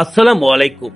আসসালামু আলাইকুম।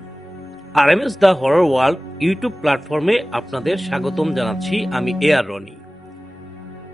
RMS the horror world YouTube প্ল্যাটফর্মে আপনাদের স্বাগতম জানাচ্ছি আমি এ আর রনি।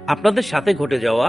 আপনাদের সাথে ঘটে যাওয়া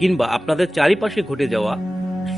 কিংবা আপনাদের চারিপাশে ঘটে যাওয়া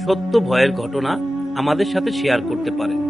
সত্য ভয়ের ঘটনা আমাদের সাথে শেয়ার করতে পারেন।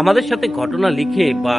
আমাদের সাথে ঘটনা লিখে বা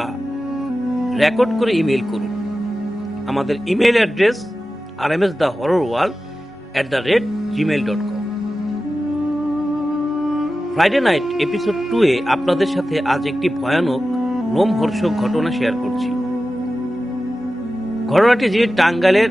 রেকর্ড করে ইমেল করুন। আমাদের email address R M S the horror world at the rate Gmail dot Friday night episode two এ আপনাদের সাথে আজ একটি ভয়ানক রোমহর্ষক ঘটনা শেয়ার করছি। ঘটনাটি যে টাঙ্গাইলের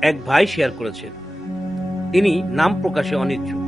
এক ভাই শেয়ার করেছেন। তিনি নাম প্রকাশে অনিচ্ছুক।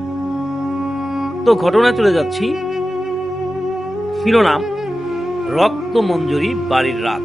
তো ঘটনায় চলে যাচ্ছি। শিরোনাম রক্ত মঞ্জুরি বাড়ির রাত।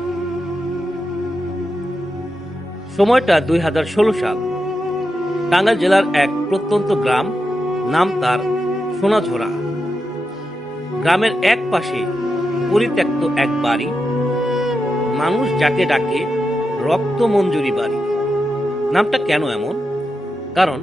সময়টা দুই হাজার ষোলো সাল। টাঙ্গাইল জেলার এক প্রত্যন্ত গ্রাম, নাম তার সোনাঝোড়া। গ্রামের এক পাশে পরিত্যক্ত এক বাড়ি। মানুষ যাকে ডাকে রক্ত মঞ্জুরি বাড়ি। নামটা কেন এমন? কারণ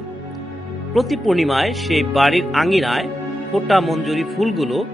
প্রতি পূর্ণিমায় সেই বাড়ির আঙিনায় ফোটা মঞ্জুরি ফুলগুলো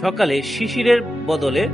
সকালে শিশিরের বদলে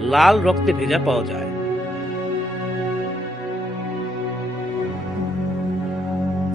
লাল রক্তে ভেজা পাওয়া যায়।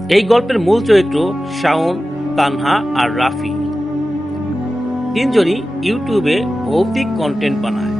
এই গল্পের মূল চরিত্র শাওন, তানহা আর রাফি। তিনজনই ইউটিউবে ভৌতিক কন্টেন্ট বানায়।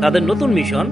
তাদের নতুন মিশন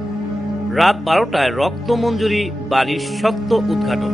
রাত বারোটায় রক্ত মঞ্জুরি বাড়ির সত্য উদ্ঘাটন।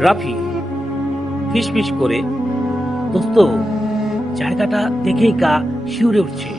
রাফি ফিসফিস করে, দোস্ত, জায়গাটা দেখেই গা শিউরে উঠছে।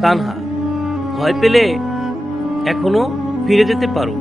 তানহা, ভয় পেলে এখনও ফিরে যেতে পারো।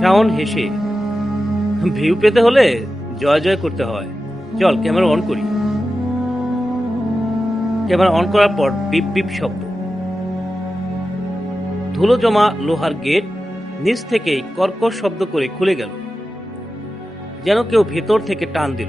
শাওন হেসে, ভিউ পেতে হলে জয় জয় করতে হয়। চল ক্যামেরা অন করি। ক্যামেরা অন করার পর বিপ বিপ শব্দ। ধুলো জমা লোহার গেট নিচ থেকেই কর্কশ শব্দ করে খুলে গেল। যেন কেউ ভেতর থেকে টান দিল।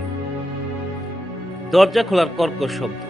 দরজা খোলার কর্কশ শব্দ।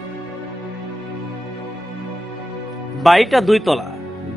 বাড়িটা দুই তলা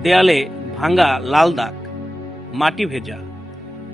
দেয়ালে ভাঙ্গা লাল দাগ, মাটি ভেজা।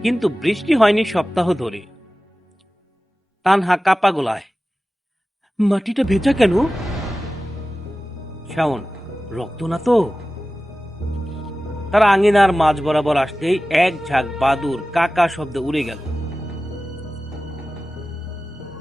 কিন্তু বৃষ্টি হয়নি সপ্তাহ ধরে। তানহা কাপা গোলায়। মাটিটা ভেজা কেন? শাওন রক্ত না তো? তারা আঙিনার মাঝ বরাবর আসতেই এক ঝাঁক বাদুর কাকা শব্দ উড়ে গেল।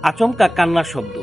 আচমকা কান্নার শব্দ।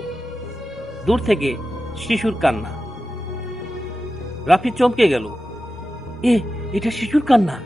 দূর থেকে শিশুর কান্না। রাফি চমকে গেল। এ এটা শিশুর কান্না।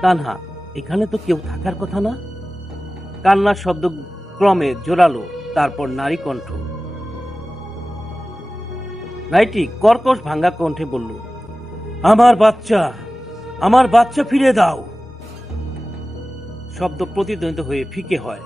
তানহা এখানে তো কেউ থাকার কথা না? কান্নার শব্দ ক্রমে জোরালো, তারপর নারী কণ্ঠ। নাইটি কর্কশ ভাঙ্গা কণ্ঠে বলল, আমার বাচ্চা আমার বাচ্চা ফিরে দাও। শব্দ প্রতিদ্বন্দ্বিত হয়ে ফিকে হয়।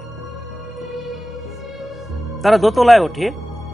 তারা দোতলায় ওঠে,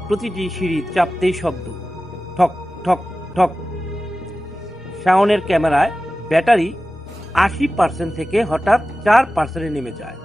প্রতিটি সিঁড়ি চাপতেই শব্দ, ঠক ঠক ঠক। শাওনের ক্যামেরায় ব্যাটারি আশি পার্সেন্ট থেকে হঠাৎ চার পার্সেন্টে নেমে যায়।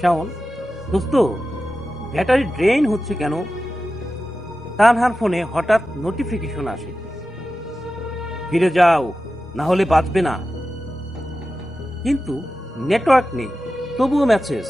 শাওন দোস্ত ব্যাটারি ড্রেন হচ্ছে কেন? তানহার ফোনে হঠাৎ নোটিফিকেশন আসে। ফিরে যাও, না হলে বাঁচবে না। কিন্তু নেটওয়ার্ক নেই, তবুও মেসেজ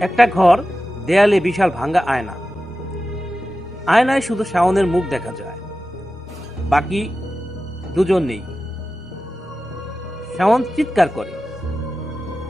একটা ঘর দেয়ালে বিশাল ভাঙ্গা আয়না। আয়নায় শুধু শাওনের মুখ দেখা যায়। বাকি দুজন নেই। শাওন চিৎকার করে।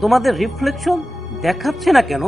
তোমাদের রিফ্লেকশন দেখাচ্ছে না কেন?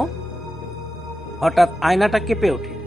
হঠাৎ আয়নাটা কেঁপে ওঠে।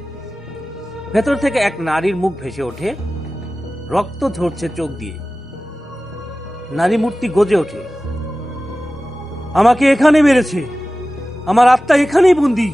ভেতর থেকে এক নারীর মুখ ভেসে ওঠে। রক্ত ঝরছে চোখ দিয়ে। নারী মূর্তি গজে ওঠে। আমাকে এখানে মেরেছে। আমার আত্মা এখানেই বন্দি।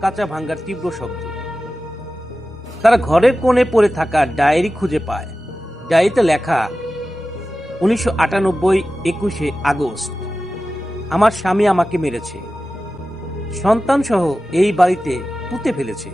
কাঁচা ভাঙ্গার তীব্র শব্দ। তারা ঘরের কোণে পড়ে থাকা ডায়েরি খুঁজে পায়। ডায়েরিতে লেখা, উনিশশো আটানব্বই একুশে আগস্ট। আমার স্বামী আমাকে মেরেছে। সন্তান সহ এই বাড়িতে পুঁতে ফেলেছে।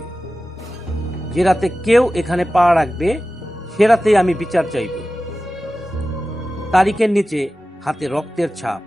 যে রাতে কেউ এখানে পা রাখবে, সে রাতেই আমি বিচার চাইব। তারিখের নিচে হাতে রক্তের ছাপ।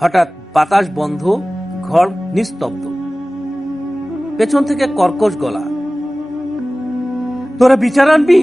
হঠাৎ বাতাস বন্ধ, ঘর নিস্তব্ধ। পেছন থেকে কর্কশ গলা। তোরা বিচার আনবি?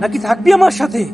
নাকি থাকবি আমার সাথে?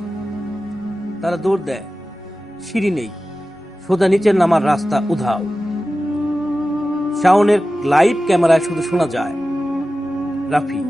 তারা দৌড় দেয়। সিঁড়ি নেই। সোজা নিচের নামার রাস্তা উধাও। শাওনের লাইভ ক্যামেরায় শুধু শোনা যায়, রাফি,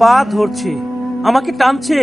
পা ধরছে, আমাকে টানছে?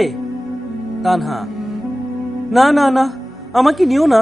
তানহা, না না না, আমাকে নিও না।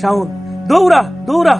শাওন, দৌড়া দৌড়া।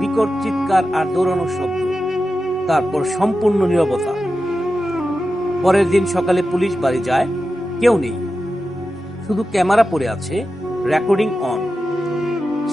বিকট চিৎকার আর দৌড়ানোর শব্দ, তারপর সম্পূর্ণ নীরবতা। পরের দিন সকালে পুলিশ বাড়ি যায়, কেউ নেই। শুধু ক্যামেরা পড়ে আছে, রেকর্ডিং অন।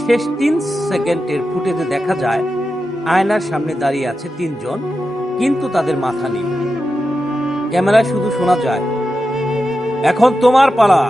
শেষ তিন সেকেন্ডের ফুটেজে দেখা যায়, আয়নার সামনে দাঁড়িয়ে আছে তিনজন, কিন্তু তাদের মাথা নেই। ক্যামেরায় শুধু শোনা যায়, এখন তোমার পালা।